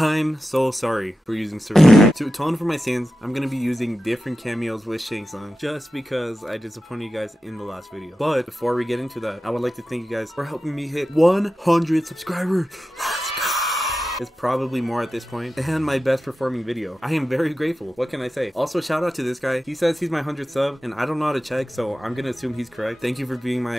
I'm so sorry for using Sareena. to atone for my sins, I'm gonna be using different cameos with Shang Tsung just because I disappointed you guys in the last video. But before we get into that, I would like to thank you guys for helping me hit 100 subscribers. Let's go! It's probably more at this point, and my best performing video. I am very grateful. What can I say? Also, shout out to this guy. He says he's my 100 sub, and I don't know how to check, so I'm gonna assume he's correct. Thank you for being my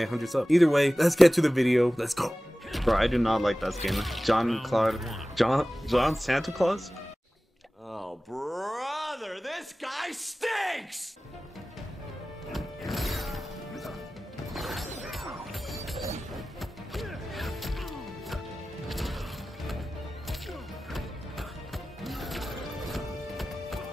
100 sub. Either way, let's get to the video. Let's go. Bro, I do not like that skin. John Claude. John John Santa Claus? Oh, brother, this guy stinks!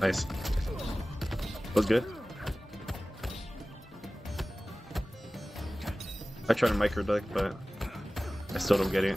Nice. Was good. I tried to micro deck, but I still don't get it.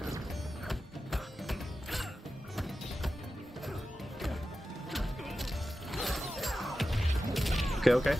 Okay, okay.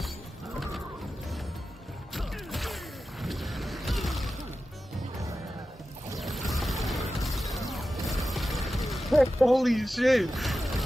Holy shit!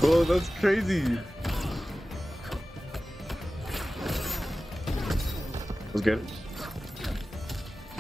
Oh, that's crazy! That Was good.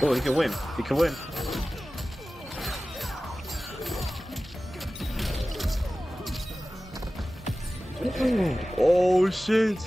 Oh, he can win. He can win. Oh shit!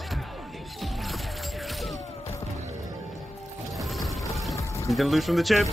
He's gonna lose from the chip.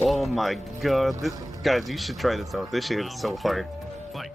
Oh my god, this guys, you should try this out. This shit is so hard. Fight.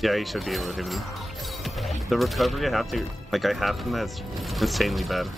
Yeah, you should be able to hit me. The recovery I have to, like, I have from that is insanely bad.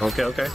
Okay, okay.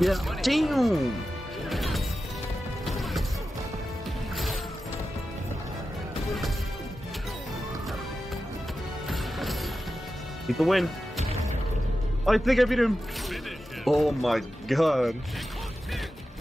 Yeah, damn! He can win. I think I beat him. Oh my god.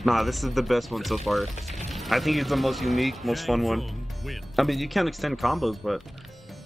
Nah, this is the best one so far. I think it's the most unique, most fun one. I mean, you can't extend combos, but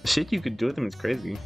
the shit you could do with them is crazy.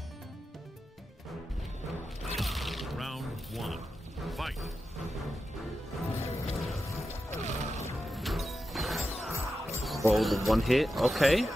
Round one. Fight. Oh, the one hit. Okay.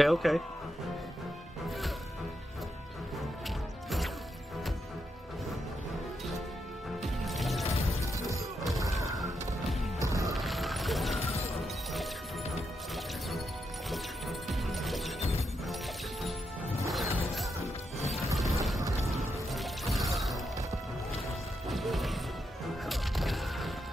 Okay, okay.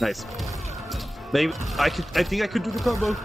Nice. Maybe I could. I think I could do the combo.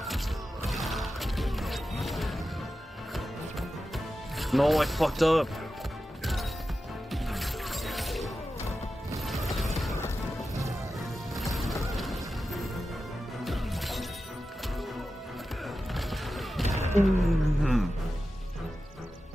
No, I fucked up.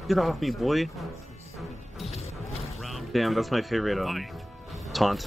Get off me, boy. Damn, that's my favorite um taunt.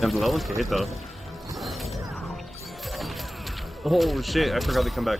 Damn, the low ones can hit though. Oh shit, I forgot to come back.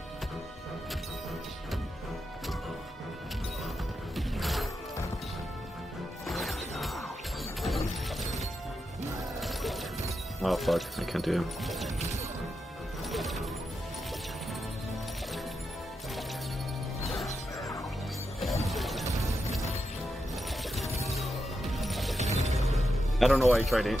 I don't know why he tried it.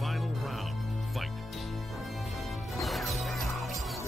Final round, fight.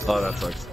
Oh, that sucks.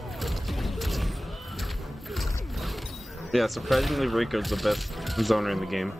Yeah, surprisingly Rico's the best zoner in the game.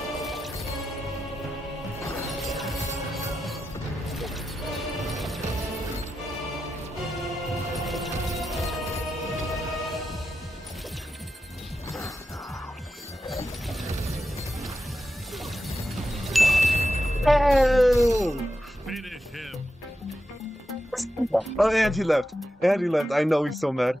Oh, and he left. And he left. I know he's so mad.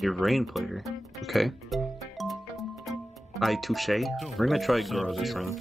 Your Rain player. Okay. I touche. We're gonna try Goro this time.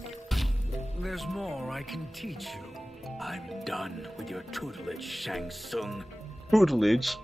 There's more I can teach you. I'm done with your tutelage, Shang Tsung. Tutelage.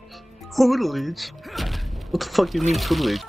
Tutelage. What the fuck do you mean tutelage?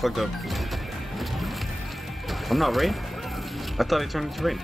Fucked up. I'm not Rain. I thought I turned into Rain.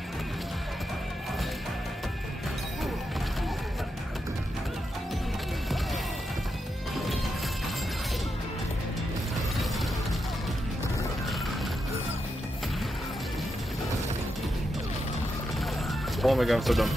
Oh my god, I'm so dumb.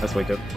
Let's wake up.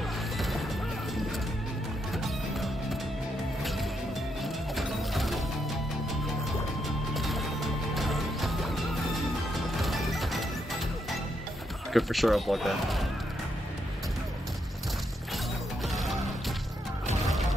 Good for sure, I'll block that.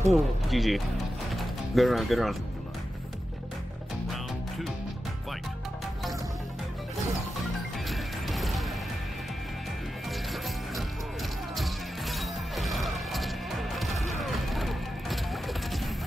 Ooh, GG. Good round, good round. Round two. Fight.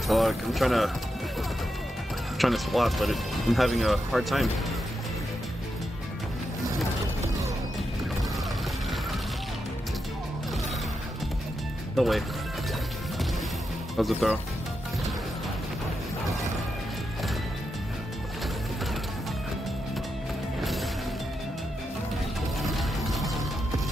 Fuck, I'm trying to... I'm trying to swap, but it, I'm having a hard time. No way. How's the throw?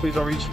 Please don't reach.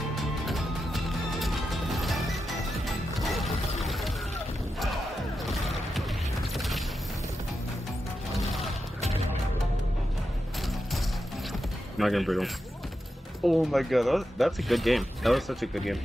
Not gonna brittle. Oh my god, that was, that's a good game. That was such a good game.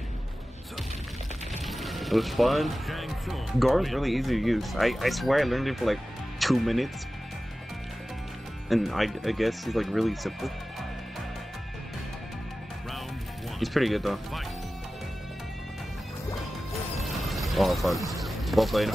It was fun. Shang Tsung. Goro's wins. really easy to use. I, I swear I learned it for like two minutes. And I, I guess he's like really simple. He's pretty good though. Oh fuck. Well played.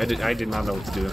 I did I did not know what to do.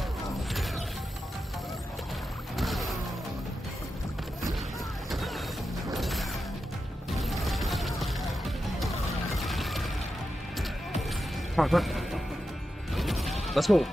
Come on, come on. Let's go.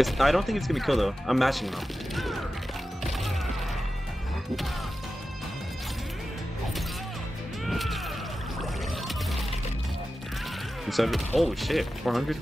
It's, I don't think it's gonna kill though. I'm matching now. Seven. Oh shit, 400.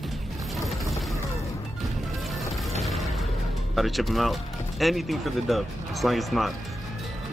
Gotta chip him out. Anything for the dub, as long as it's not,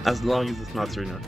as long as it's not Sareena.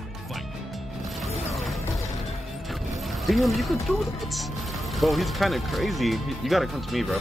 Damn, you could do that. Bro, he's kind of crazy. You, you gotta come to me, bro.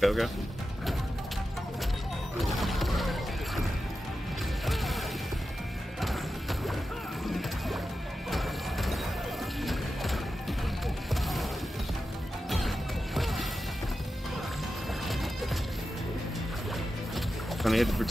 Go, go.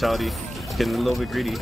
Brutality. Getting a little bit greedy.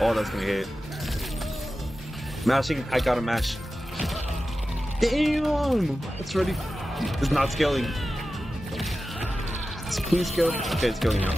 Oh, that's gonna hit. Mashing, I gotta mash. Damn! It's ready. It's not scaling. It's please scale. Okay, it's scaling now.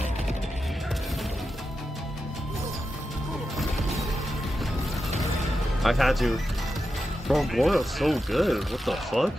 I've had to. Bro, Goro's so good. What the fuck?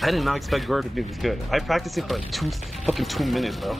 I did not expect Goro to be this good. I practiced it for like two fucking two minutes, bro.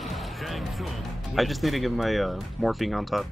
Shang Tsung I just need to get my uh, morphing on top.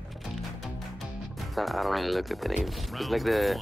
I don't really look at the name. It's like the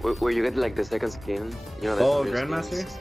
where, where you get like the second skin. You know. The Oh, Grandmaster? skins.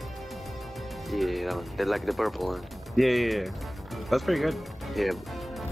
Yeah, that one. The, like the purple one. Yeah, yeah, yeah. That's pretty good. Yeah.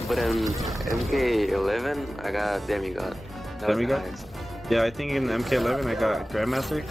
But in MK11, I got Demigod. That Demigod? highest. Yeah, I think in MK11 I got Grandmaster.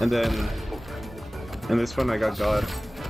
And then in this one I got God,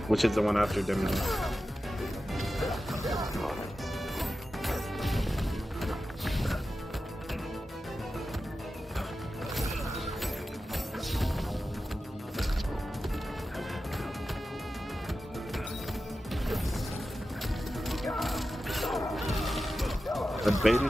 which is the one after Demon.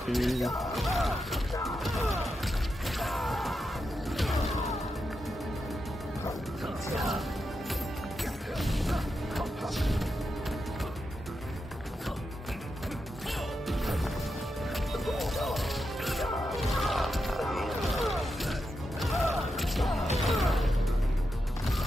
I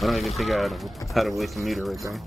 don't even think I had a, had a waste a meter right there.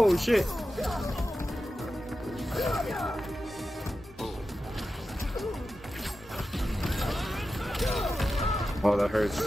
Oh shit. Oh, that hurts.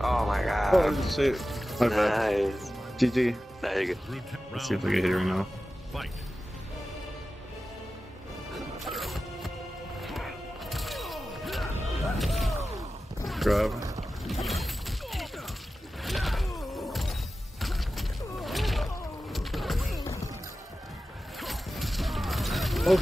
Oh my god. Oh shit. My bad. Nice. GG. There you go. Brute- Let's see if I can hit it right now. Fight.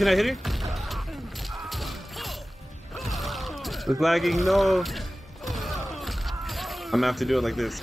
Can I hit it? It's lagging, no. I'm gonna have to do it like this.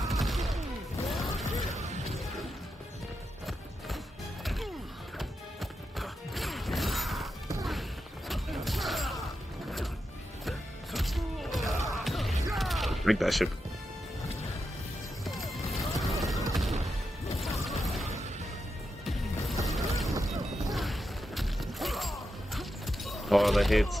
Hits.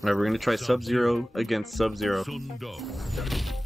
Alright, we're gonna try Sub-Zero against Sub-Zero.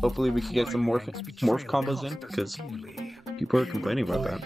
Hopefully we can get some morph morph combos in, because people are complaining about that.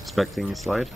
Expecting a slide.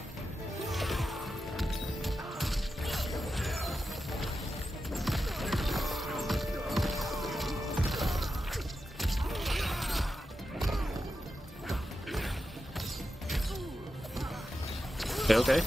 Okay, okay.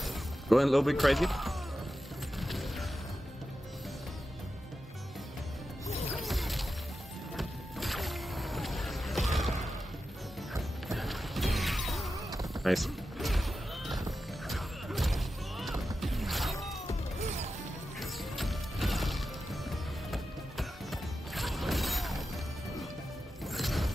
Going a little bit crazy.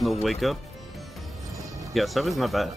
No wake up. Yeah, sub is not bad.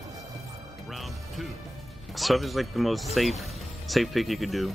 Round two. Sub is like the most safe, safe pick you could do.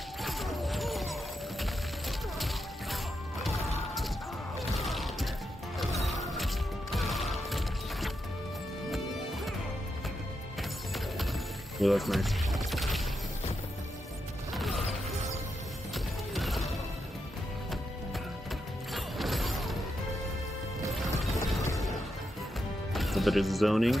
A bit of zoning.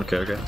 Okay, okay.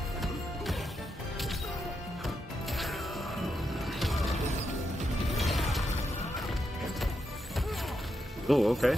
Oh, okay.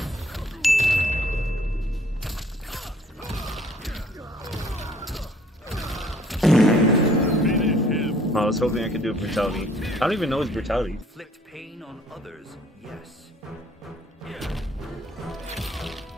Finish him. I was hoping I could do brutality. I don't even know his brutality. Inflict pain on others, yes.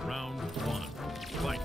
Round one. Fight.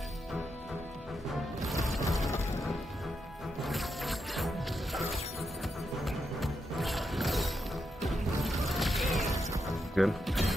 Good.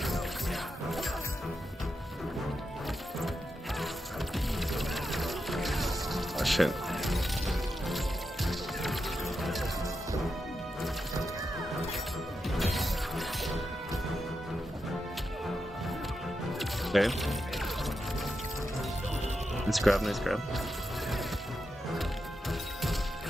Grab, nice grab.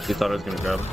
He thought I was gonna grab him.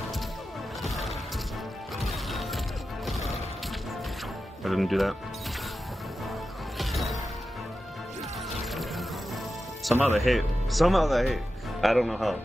I didn't do that. Somehow they hit. Somehow they hit. I don't know how.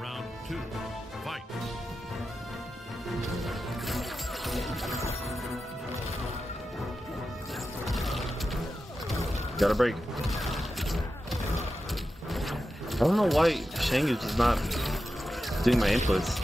Round two. Fight. Got a break. I don't know why Shang is not doing my inputs.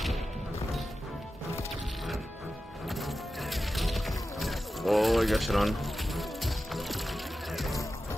Oh, I got shit on.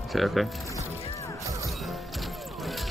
Okay, okay.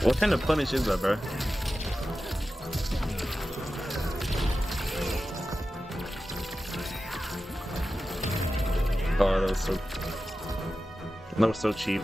What kind of punish is that, bro? Oh, that was so. That was so cheap.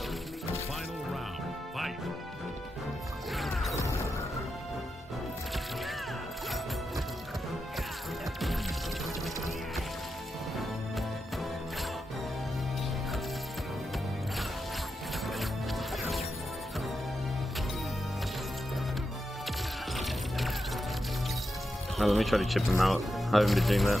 Now let me try to chip him out. I haven't been doing that.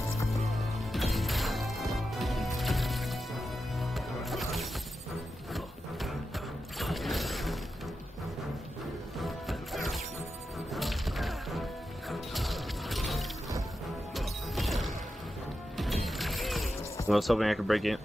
I was hoping I could break it.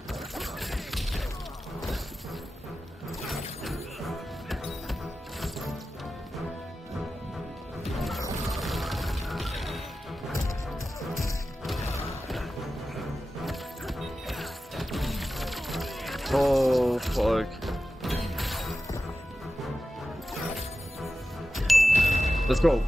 Let's go.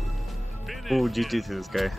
Oh, GG to this guy.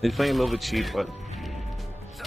He's playing a little bit cheap, but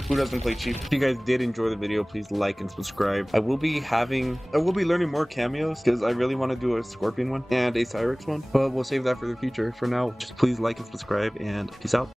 who doesn't play cheap? If you guys did enjoy the video, please like and subscribe. I will be having, I will be learning more cameos because I really want to do a Scorpion one and a Cyrax one, but we'll save that for the future. For now, just please like and subscribe and peace out.